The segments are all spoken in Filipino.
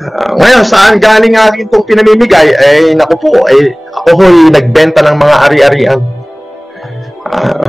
Uh, ngayon, saan galing akin itong pinamimigay? Eh, naku po, eh, ako ho'y nagbenta ng mga ari-arian. Uh,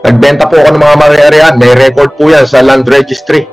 nagbenta po ako ng mga ari-arian. May record po yan sa land registry.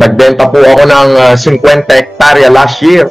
Nagbenta po ako ng uh, 50 hektarya last year.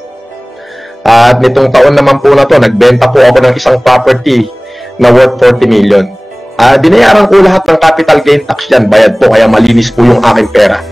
At nitong taon naman po na to, nagbenta po ako ng isang property na worth 40 million. Uh, dinayaran ko lahat ng capital gain tax yan. Bayad po, kaya malinis po yung aking pera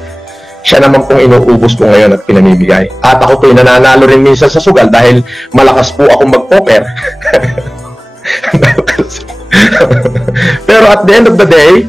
siya naman pong inuubos ko ngayon at pinamimigay. At ako po'y nananalo rin minsan sa sugal dahil malakas po akong mag-poker. Pero at the end of the day,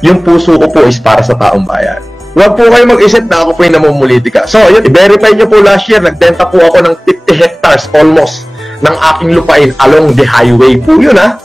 yung puso ko po is para sa taong bayan. Huwag po kayo mag-isip na ako po yung namumulitika. So, yun, i-verify nyo po last year, nagbenta po ako ng 50 hectares almost ng aking lupain along the highway po yun ha.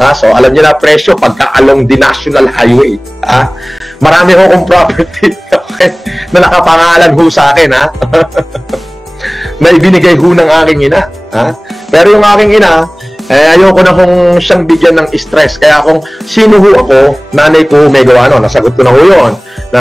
Ah, so, alam niyo na presyo pagka along the national highway. Ah, marami ho akong property okay, na nakapangalan ho sa akin ha. na ibinigay ho ng aking ina. Ha? Pero yung aking ina, eh, ayoko na kung siyang bigyan ng stress. Kaya kung sino ho ako, nanay ko may gawa no, nasagot ko na ho yun. Na,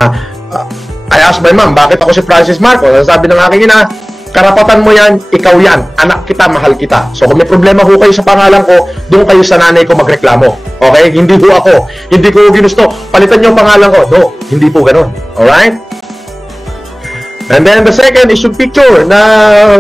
uh, I asked my mom, bakit ako si Francis Marco? Sabi ng aking ina, karapatan mo yan, ikaw yan, anak kita, mahal kita. So kung may problema ho kayo sa pangalan ko, doon kayo sa nanay ko magreklamo. Okay? Hindi ho ako. Hindi ko ginusto. Palitan niyo ang pangalan ko. No, hindi po ganun. Alright? And then the second is yung picture na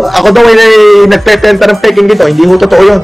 ako daw ay nagtetenta ng peking ginto. Hindi ho totoo yun.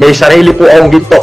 May sarili po akong ginto.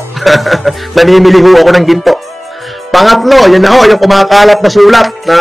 Namimili ho ako ng ginto. Pangatlo, yun na ho, yung kumakalat na sulat na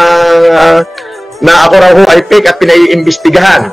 na ako raw ho ay fake at pinaiimbestigahan.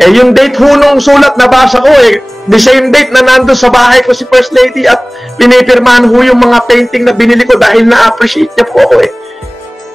Eh, yung date ho nung sulat na basa ko, eh, the same date na nandun sa bahay ko si First Lady at pinipirmahan ho yung mga painting na binili ko dahil na-appreciate niya po ako eh.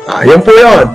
Ah, yun po yun.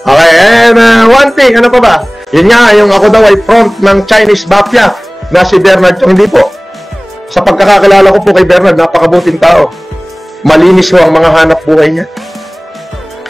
Okay, and uh, one thing, ano pa ba? Yun nga, yung ako daw ay front ng Chinese Mafia na si Bernard Chong. Hindi po. Sa pagkakakilala ko po kay Bernard, napakabuting tao. Malinis ho ang mga hanap buhay niya.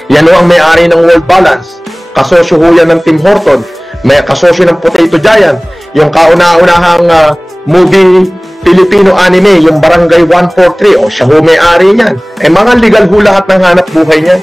Yan ho ang may-ari ng World Balance. Kasosyo ho yan ng Tim Horton may kasosyo ng Potato Giant, yung kauna-unahang uh, movie Filipino anime, yung Barangay 143, o siya ho may-ari niyan. Eh mga legal ho lahat ng hanap buhay niyan.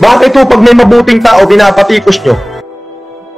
Bakit ho pag may mabuting tao, binapatikos nyo?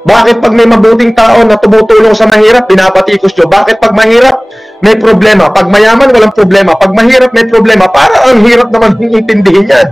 Bakit pag may mabuting tao na tumutulong sa mahirap, binapatikos nyo? Bakit pag mahirap, may problema? Pag mayaman, walang problema. Pag mahirap, may problema. Para ang hirap naman intindihin yan.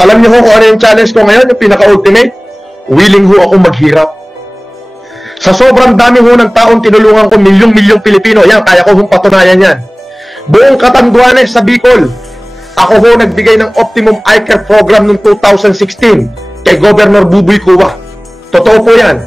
Alam niyo ho kung ano yung challenge ko ngayon, yung pinaka-ultimate? Willing ho ako maghirap. Sa sobrang dami ho ng taong tinulungan ko, milyong-milyong Pilipino, yan, kaya ko hong patunayan yan. Buong Katanduanes sa Bicol, ako ho nagbigay ng Optimum Eye Care Program noong 2016 kay Governor Buboy Kuwa. Totoo po yan.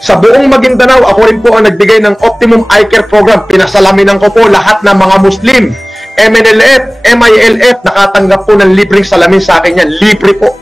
Sa buong Maguindanao, ako rin po ang nagbigay ng Optimum Eye Care Program. Pinasalamin ko po lahat ng mga Muslim. MNLF, MILF, nakatanggap po ng libreng salamin sa akin yan. Libre po.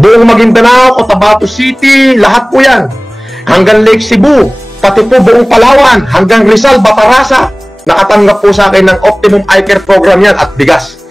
Buong Maguindanao, Cotabato City, lahat po yan hanggang Lake Cebu, pati po buong Palawan, hanggang Rizal, Batarasa, nakatanggap po sa akin ng Optimum Eye Care Program yan at bigas.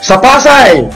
Sa Pasay,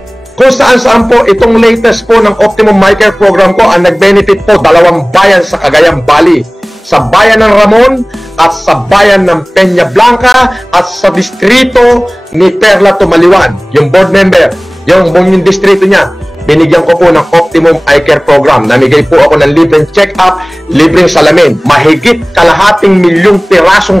kung saan saan po itong latest po ng Optimum Eye Care Program ko ang nag-benefit po dalawang bayan sa Cagayan Valley. Sa bayan ng Ramon at sa bayan ng Peña Blanca at sa distrito ni Perla Tumaliwan, yung board member, yung buong distrito niya binigyan ko po ng Optimum Eye Care Program. Namigay po ako ng libreng check-up, libreng salamin. Mahigit kalahating milyong pirasong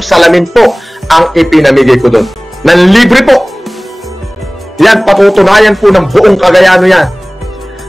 salamin po ang ipinamigay ko doon. Nang libre po. Yan, patutunayan po ng buong Cagayano yan.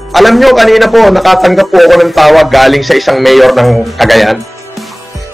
Alam nyo, kanina po, nakatanggap po ako ng tawag galing sa isang mayor ng Cagayan.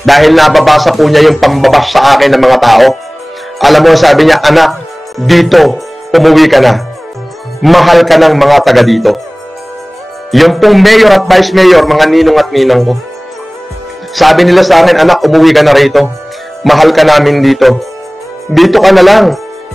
Dahil nababasa po niya yung pambabas sa akin ng mga tao. Alam mo, sabi niya, anak, dito, umuwi ka na mahal ka ng mga taga dito. Yung pong mayor at vice mayor, mga ninong at ninang ko. Sabi nila sa akin, anak, umuwi ka na rito. Mahal ka namin dito. Dito ka na lang.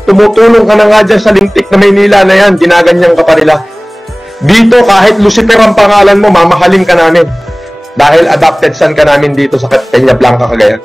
Tumutulong ka na nga dyan sa lintik na Maynila na yan. Ginaganyan ka pa nila. Dito, kahit Lucifer ang pangalan mo, mamahalin ka namin. Dahil adopted son ka namin dito sa Peña Blanca, Cagayan.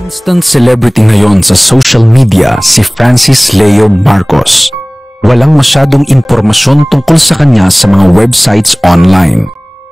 Instant celebrity ngayon sa social media si Francis Leo Marcos walang masyadong impormasyon tungkol sa kanya sa mga websites online.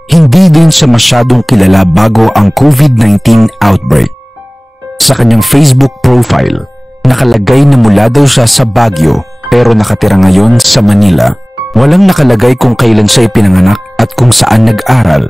Hindi din siya masyadong kilala bago ang COVID-19 outbreak. Sa kanyang Facebook profile, nakalagay na mula daw siya sa Baguio pero nakatira ngayon sa Manila. Walang nakalagay kung kailan siya ipinanganak at kung saan nag-aral.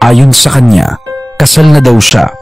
Ayon sa kanya, kasal na daw siya.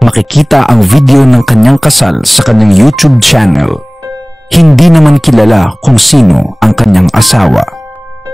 Makikita ang video ng kanyang kasal sa kanyang YouTube channel. Hindi naman kilala kung sino ang kanyang asawa.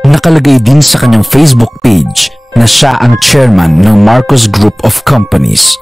Nakalagay din sa kanyang Facebook page na siya ang chairman ng Marcos Group of Companies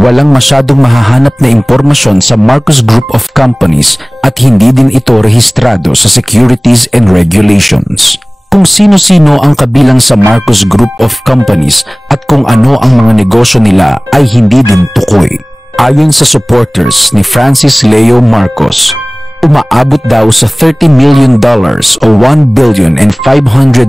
Walang masyadong mahahanap na impormasyon sa Marcos Group of Companies at hindi din ito rehistrado sa Securities and Regulations. Kung sino-sino ang kabilang sa Marcos Group of Companies at kung ano ang mga negosyo nila ay hindi din tukoy. Ayon sa supporters ni Francis Leo Marcos, umaabot daw sa 30 million dollars o 1 billion and 500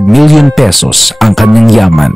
million pesos ang kanyang yaman.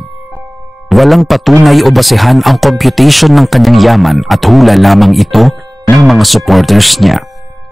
Walang patunay o basehan ang computation ng kanyang yaman at hula lamang ito ng mga supporters niya.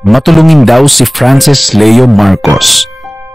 Matulungin daw si Francis Leo Marcos.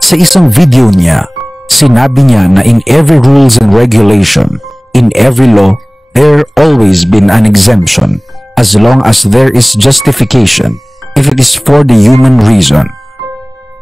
Sa isang video niya, sinabi niya na in every rules and regulation, in every law, there always been an exemption as long as there is justification if it is for the human reason.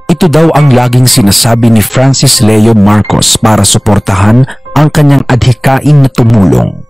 Ito daw ang laging sinasabi ni Francis Leo Marcos para suportahan ang kanyang adhikain na tumulong.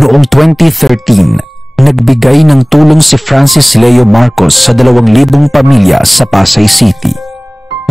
Noong 2013, nagbigay ng tulong si Francis Leo Marcos sa 2,000 pamilya sa Pasay City.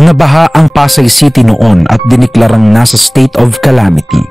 Nabaha ang Pasay City noon at diniklarang nasa state of calamity.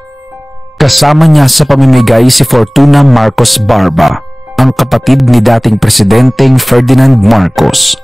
Kasama niya sa pamimigay si Fortuna Marcos Barba, ang kapatid ni dating presidenteng Ferdinand Marcos.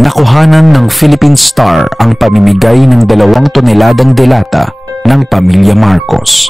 Nakuhanan ng Philippine Star ang pamimigay ng dalawang toneladang delata ng pamilya Marcos.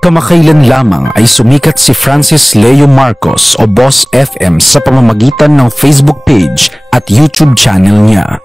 Kamakailan lamang ay sumikat si Francis Leo Marcos o Boss FM sa pamamagitan ng Facebook page at YouTube channel niya.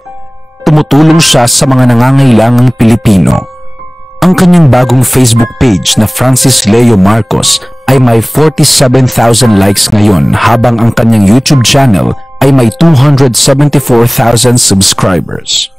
Tumutulong siya sa mga nangangailangang Pilipino. Ang kanyang bagong Facebook page na Francis Leo Marcos ay may 47,000 likes ngayon habang ang kanyang YouTube channel ay may 274,000 subscribers.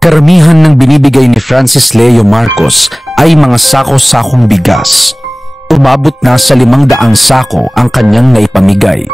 Karamihan ng binibigay ni Francis Leo Marcos ay mga sako-sakong bigas. Umabot na sa limang daang sako ang kanyang naipamigay.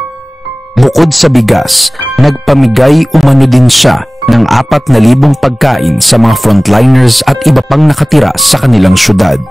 Bukod sa bigas, nagpamigay umano din siya ng apat na libong pagkain sa mga frontliners at iba pang nakatira sa kanilang syudad.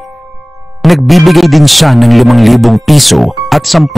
Nagbibigay din siya ng 5,000 piso at 10,000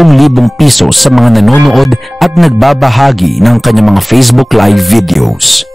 piso sa mga nanonood at nagbabahagi ng kanyang mga Facebook live videos.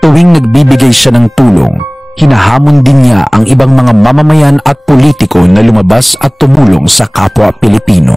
Tuwing nagbibigay siya ng tulong, hinahamon din niya ang ibang mga mamamayan at politiko na lumabas at tumulong sa kapwa Pilipino.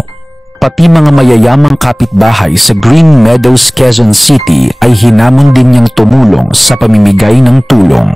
Pati mga mayayamang kapitbahay sa Green Meadows, Quezon City ay hinamon din niyang tumulong sa pamimigay ng tulong.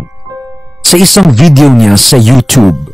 Sa isang video niya sa YouTube,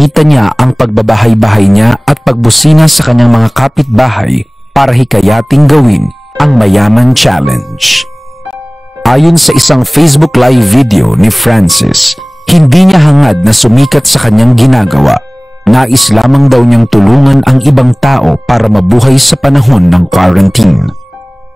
pinakita niya ang pagbabahay-bahay niya at pagbusina sa kanyang mga kapitbahay para hikayating gawin ang Mayaman Challenge. Ayon sa isang Facebook live video ni Francis, hindi niya hangad na sumikat sa kanyang ginagawa. Nais lamang daw niyang tulungan ang ibang tao para mabuhay sa panahon ng quarantine.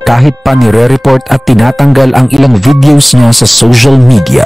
Kahit pa nire-report at tinatanggal ang ilang videos niya sa social media,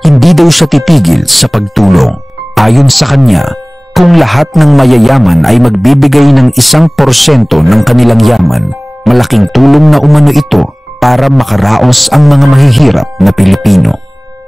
hindi daw siya titigil sa pagtulong. Ayon sa kanya, kung lahat ng mayayaman ay magbibigay ng isang porsyento ng kanilang yaman, malaking tulong na umano ito para makaraos ang mga mahihirap na Pilipino.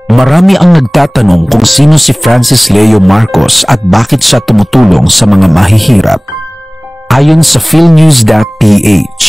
Marami ang nagtatanong kung sino si Francis Leo Marcos at bakit siya tumutulong sa mga mahihirap. Ayon sa philnews.ph,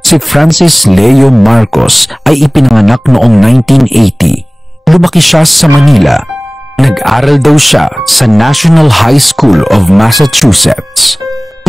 si Francis Leo Marcos ay ipinanganak noong 1980. Lumaki siya sa Manila. Nag-aral daw siya sa National High School of Massachusetts.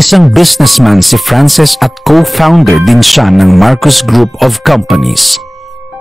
Isang businessman si Francis at co-founder din siya ng Marcos Group of Companies.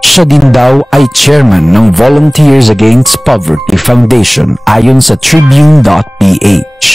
Siya din daw ay chairman ng Volunteers Against Poverty Foundation ayon sa Tribune.ph.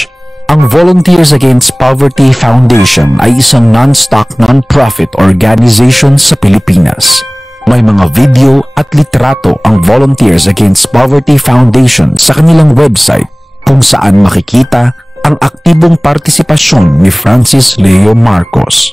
Ang Volunteers Against Poverty Foundation ay isang non-stock non-profit organization sa Pilipinas. May mga video at litrato ang Volunteers Against Poverty Foundation sa kanilang website kung saan makikita ang aktibong partisipasyon ni Francis Leo Marcos.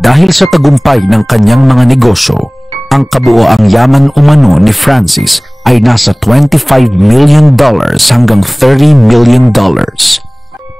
Dahil sa tagumpay ng kanyang mga negosyo, ang kabuoang yaman umano ni Francis ay nasa 25 million dollars hanggang 30 million dollars.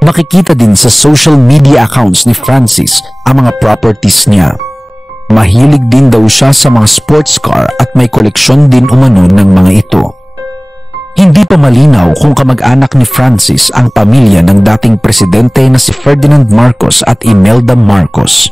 Makikita din sa social media accounts ni Francis ang mga properties niya. Mahilig din daw siya sa mga sports car at may koleksyon din umano ng mga ito. Hindi pa malinaw kung kamag-anak ni Francis ang pamilya ng dating presidente na si Ferdinand Marcos at Imelda Marcos.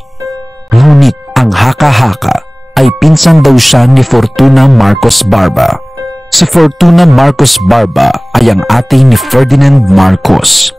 Ngunit ang haka-haka ay pinsan daw siya ni Fortuna Marcos Barba. Si Fortuna Marcos Barba ay ang ate ni Ferdinand Marcos.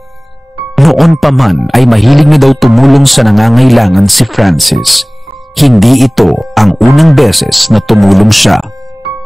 Noon pa man ay mahilig na daw tumulong sa nangangailangan si Francis. Hindi ito ang unang beses na tumulong siya.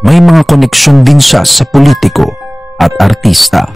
May mga koneksyon din siya sa politiko at artista.